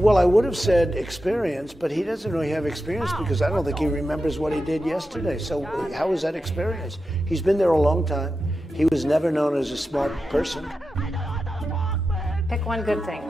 Well, I would have said experience, but he doesn't really have experience ah. because I don't think he remembers what he did yesterday. So, uh, how is that experience? He's been there a long time. He was never known as a smart person. Pick one good thing.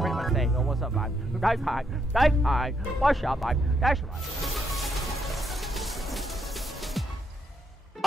pretty much saying, oh, what's up, man? That's fine. That's fine. What's up, man? That's right.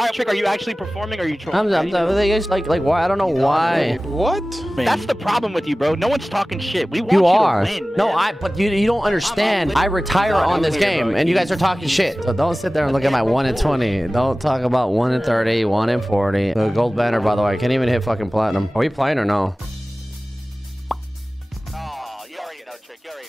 All right, Trick, are you actually performing or are you trolling? I'm, I'm, I'm just like, like, why? I don't know why. What? That's the problem with you, bro. No one's talking shit. We want You you, are. to win. No. I. But you, you don't understand. I retire on this game, and you guys are talking shit. So don't sit there and look at my one and twenty. Don't talk about one and thirty, one and forty. The gold banner, by the way, I can't even hit fucking platinum. Are we playing or no?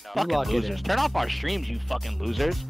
Already know. lock Fucking it losers. Turn off our streams, you fucking losers.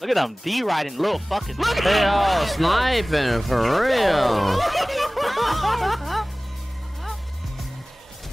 Look at them, D riding little fucking. Look at They them. all sniping for real.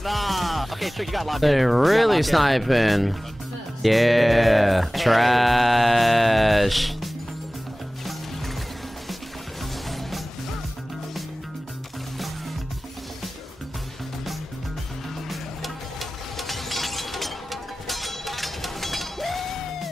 Nah. Okay, Trick, you got locked They in. Really locked in. sniping. Yeah, trash.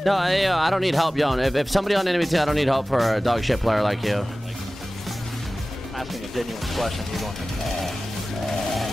No, I, uh, I don't need help, yo. If, if somebody on enemy team, I don't need help for a dog shit player like you. I'm asking a genuine question. You going?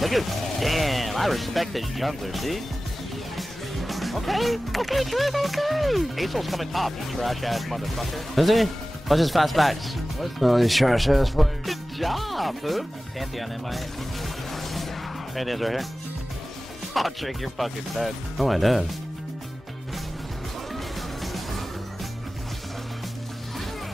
Look at. Damn, I respect this jungler. See? Okay, okay, Trick, okay. Acel's coming top. You trash ass motherfucker. Is he? What's his fast backs? Oh, he's trash ass player. Good job, boo. Pantheon in my Pantheon's right here. Oh, Trick, you're fucking dead. Oh, I did.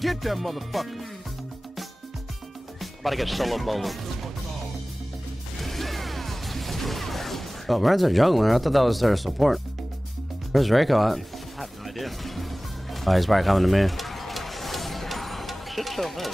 Get that motherfucker. I'm about to get solo bolo. Oh, Red's a jungler. I thought that was their support. Where's Reiko at? I have no idea. Oh, he's probably coming to me. Should show mid.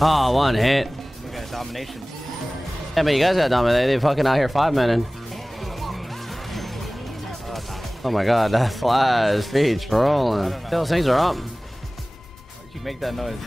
Oh, ah, one hit. We got a domination. Yeah, but you guys got dominated. They fucking out here five minute. Oh my god, that flies. feet trolling. Those things are up. Why'd you make that noise?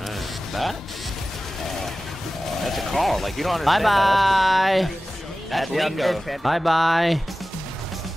Uh, that? Uh, that's a call. Like, you don't Bye understand bye. that. That's, that's lingo. Bye bye.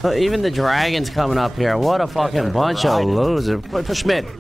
Look, even the dragon's coming up here. What a fucking bunch of losers. Push push mid. Okay,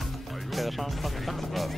that's what I'm fucking about.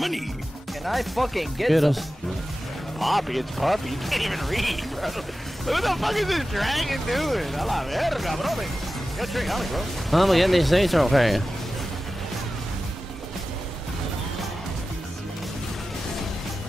Money. Can I fucking get Get some? us. Poppy, it's Puppy. You can't even read, bro. What the fuck is this dragon doing? A la verga, bro. Yo, Trick, help bro. I'm getting these things okay.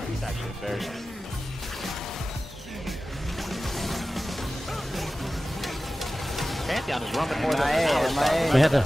He's actually embarrassing. Pantheon is running more than MIA, an MIA. We have to.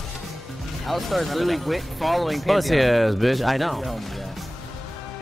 Alistar's literally wi- following Pussy Pantheon. ass, bitch. I know. Home, yeah.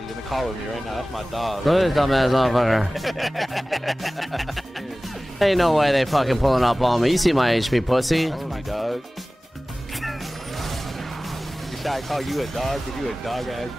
He's in the car with me right now. That's my dog. Look at this dumbass motherfucker. Ain't no way they fucking pulling up on me. You see my HP, pussy. That's my dog. you said I call you a dog? Did you a dog ass?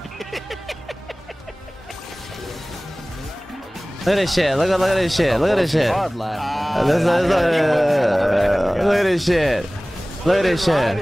Look at this shit. Look at look at this shit. Look at this shit. Hard laugh. This- this- look at- this shit. Look at this shit.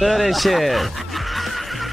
Look at this shit.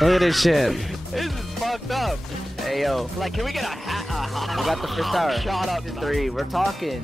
Look at this shit. This is fucked up. Hey yo, Like, can we get a hat? A hot, we got the first tower. Shot up. Three. We're talking.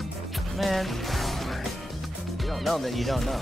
Man. You don't know, then you don't know.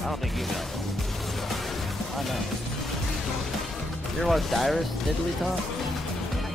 I don't think you know. I know. You ever watch Dyrus Diddley talk?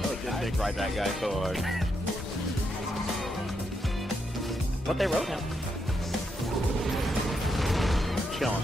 Oh, just dick ride that guy so hard. What they wrote him? Chilling,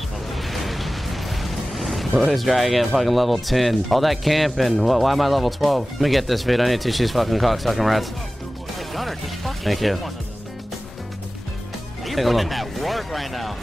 smoking. Look at this dragon, fucking level 10. All that camping. Wh- Why am I level 12? Let me get this vid. I need to teach these fucking cocksucking rats. Hey, Gunner, just fucking Thank hit you. one of them. You Take a putting in that work right now.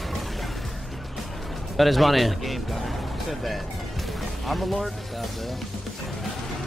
Got his How money. game, Gunner? Who said that? Armor Lord? What's up,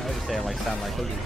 I just say it like sound like Hoogie.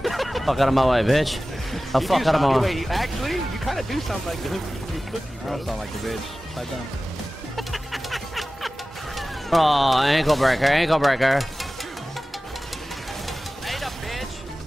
Fuck out of my way, bitch. The fuck out of my way. Wait, you- actually, you kind of do sound like the cookie, I don't sound like a bitch. Like them. Oh, ankle breaker, ankle breaker.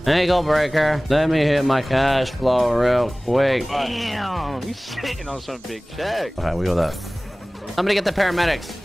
Ankle breaker. Let me hit my cash flow real quick. Damn, he's sitting on some big check. Okay, we go that. Somebody get the paramedics.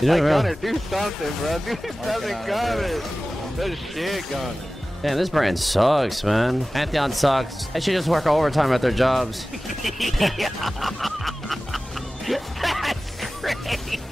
You Like, doing real? Gunner, do something, bro. Do something, Gunner. This shit, Gunner. Damn, this brand sucks, man. Pantheon sucks. They should just work overtime at their jobs.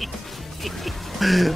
Uh,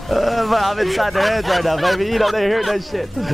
but I'm inside their heads right now, baby. You know they hear that shit. You go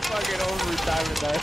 fucking overtime with that.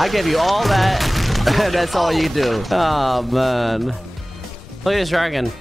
I give you all that, and that's all you do. Oh man. Look at this dragon.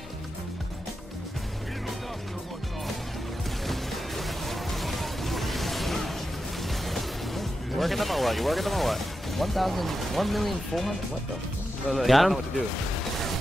You working them or what? You working them or what? 1,000, 1,400,000, what the? Fuck? Look, look, you Got him? know what to do.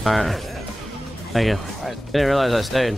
All right. Thank you. Alright, Didn't realize I stayed.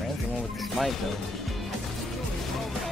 Rand's the one with the smite though.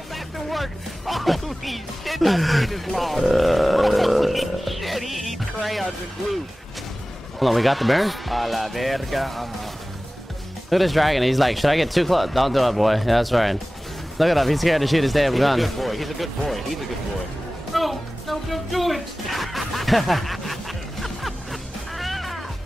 Back to work. Holy shit, that brain is long. Uh, Holy shit, he eats crayons and glue. Hold on, we got the bear. A la verga, I'm out. Look at this dragon. He's like, should I get too close? Don't do it, boy. Yeah, that's right. Look at him. He's scared to shoot his damn He's gun. a good boy. He's a good boy. He's a good boy.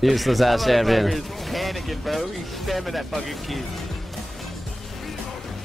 Useless ass champion. He's panicking, bro. He's stabbing that fucking kid.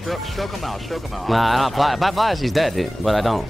Stroke, stroke him out. Stroke him out. Nah, I don't fly. If I flash, he's dead, dude. But I don't.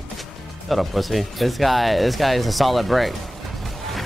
Shut up, pussy. This guy, this guy is a solid break.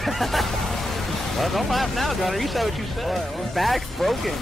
Well, don't laugh now, Gunner. You said what you said. His back's broken.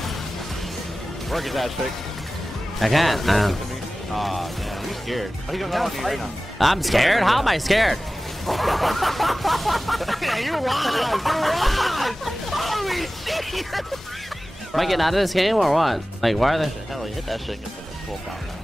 Work his ass trick. I can't. Nah. Aw, damn. He's scared. Oh, he's gonna go right now. I'm scared. How am I scared? Yeah, you're wise. You're wise. Holy shit. Am I getting out of this game or what? Like, why are they? Hell, you hit that shit and get the full count now.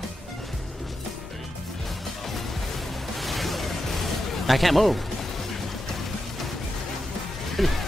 I can't move.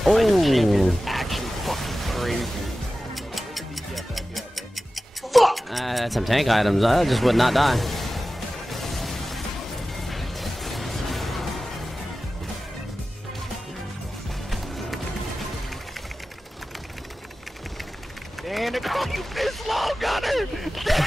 Oh, Actually fucking crazy. Ah, I had some tank items. I just would not die.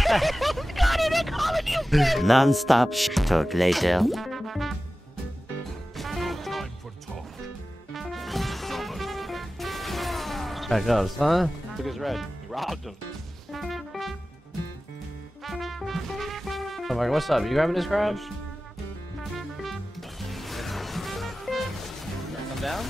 Non-stop sh talk later. Back up, son. Look his red. He robbed him. Oh I'm like, what's up? You grabbing this crab? Come down?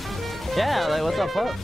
Yeah, like, what's up, fuck?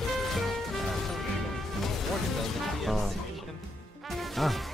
Oh.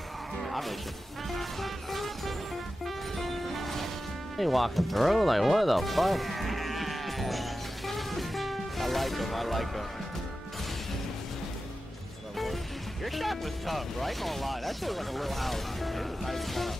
Huh. I'm Asian. He walking through? Like, what the fuck? I like him. I like him. Your shot was tough, bro. I ain't gonna lie. That shit was like a little house. It was nice shot.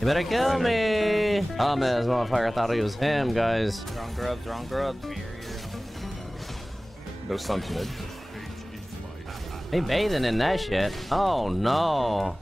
You better kill me! Oh man, this motherfucker thought he was him, guys. Wrong grubs, wrong grubs. No stunts He bathing in that shit. Oh no.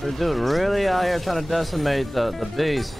Dude really out here trying to decimate the, the beast.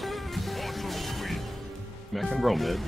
I can roam mid.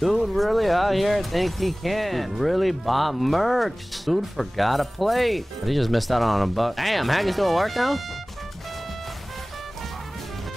Dude really out here think he can. Dude really bought mercs. Dude forgot a plate. He just missed out on a buck. Damn, Haggis doing work now?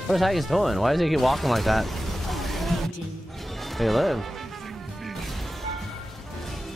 What is Haggis doing? Why does he keep walking like that? Where you live?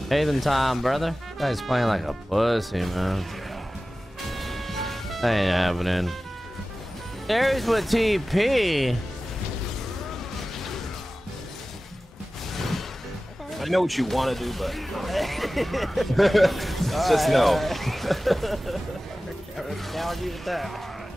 Haven time, brother. Guy's playing like a pussy, man. That ain't happening. There's with TP. I know what you want to do, but just no. Challenge you with that.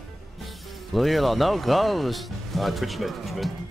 Blue Yellow, no ghost. Uh, Twitch mid, Twitch mid.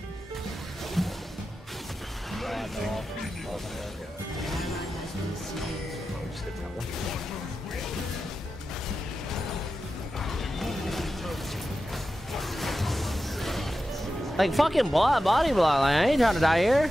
Like fucking blood, body block. Like I ain't trying to die here.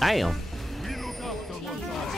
Damn.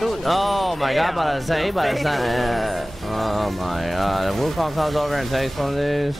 Dude, oh my god, about to say, he about to say, uh, oh my god. If Wukong comes over and takes one of these.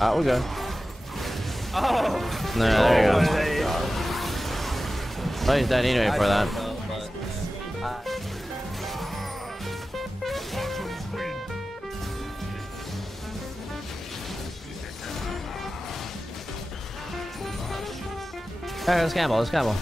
Alright, we're good. Oh. No, there you go. Hey. Oh, he's dead anyway for that. Alright, let's gamble, let's gamble.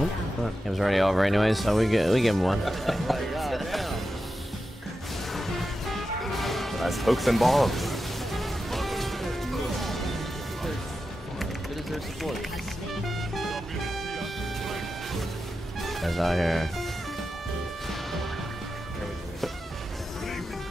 Oh, it was already over anyway, so we get, we give him one. That's hooks and balls. Good as their support. Guys out here.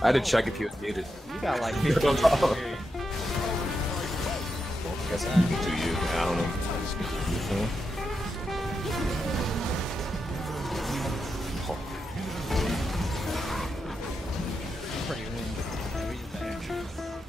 I had to check if he was muted. You got like 15 guess I'm muted to you. I don't know. Pretty win. Just back.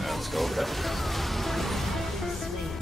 Yeah, let's go. Okay.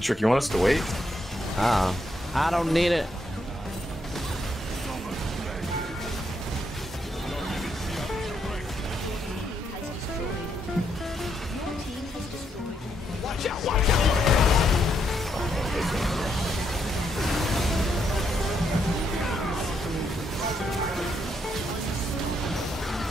Trick, you want us to wait? Oh. I don't need it.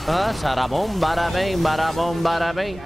Sada boom, bada bing, bada boom, bada bing.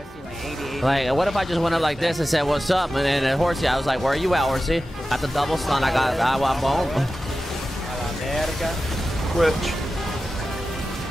Like what if I just went up like this and said, "What's up?" And then Horsey, I was like, "Where are you at, Horsey?" At the double stun. I got agua bomb. America. Twitch.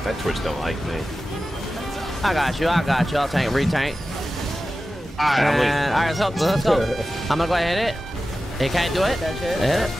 That Twitch don't like me. I got you. I got you. I'll tank, retank. Alright, I'm. And, all right, let's go. Let's go. I'm gonna go ahead and hit it. It can't do it. That. Hit it.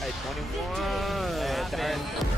Hey, 21.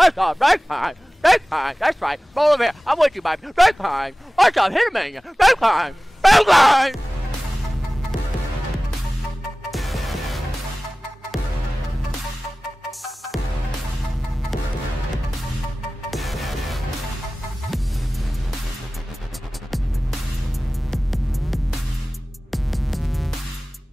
What's up? Next time. Next time. That's right. Roll over here. I'm with you, baby. Next time. What's up? Hit him in you. Next time. Next time.